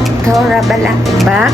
I'm Tora Balakbak.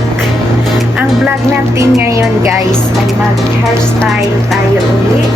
Ang vlog natin ngayon guys ay mag-hairstyle tayo uli.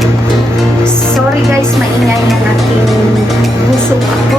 Sorry guys, maingay na aking busog ako.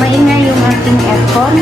Maingay yung ating aircon.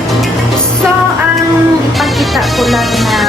So, ang ipakita ko lang na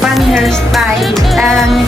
pan-hairstyle, ang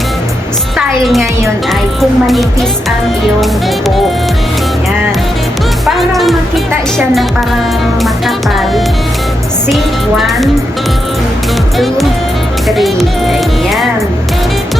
style ngayon ay kung manipis ang iyong buhok. Yan. Para makita siya na parang makapal, See? One, two, three. Ayan.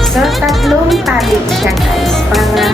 So, tatlong tali siya guys. Para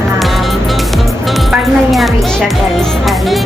um, pag nangyari siya guys ay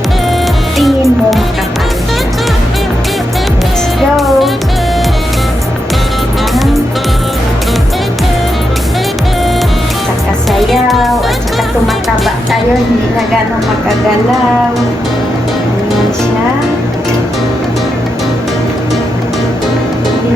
tingin mo makapal siya. Let's go. Ayan. Saka sayaw at saka tumataba tayo. Hindi na gano'ng makagalaw.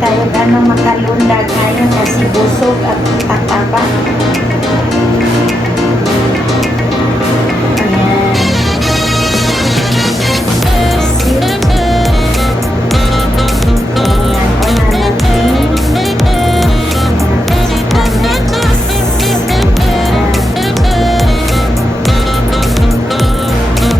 Tayo gano'ng makalundag ngayon kasi busog at tataba.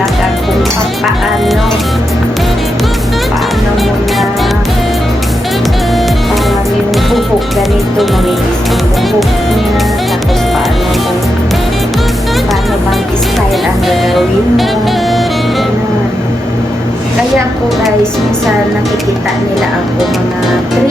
Talaga kung pa- paano paano mo na? Parang yung buhok. Ganito manipis ang buhok niya. Tapos paano mo? Paano bang style ang gagawin mo? Ganun. Kaya po guys minsan nakikita nila ako mga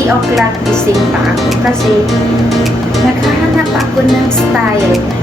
3 o'clock gising pa ako kasi naghahanap ako ng style.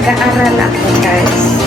Nag-aaral ako guys.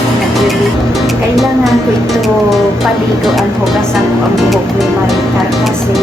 Kailangan ko ito paligoan, hugasan ko ang buhok ni Maricar kasi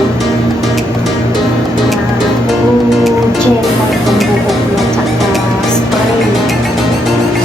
uh, puro gel na itong buhok niya tsaka spray.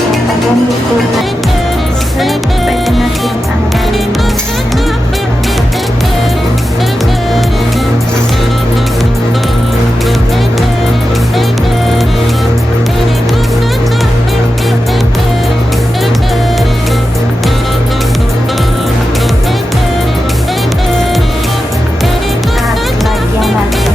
So, pagamit ko na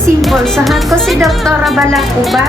simple. Sahan ko si Dr. Balacuba.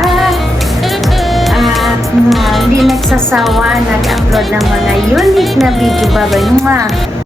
At uh, hindi nagsasawa nag-upload ng mga unique na video. Babay mo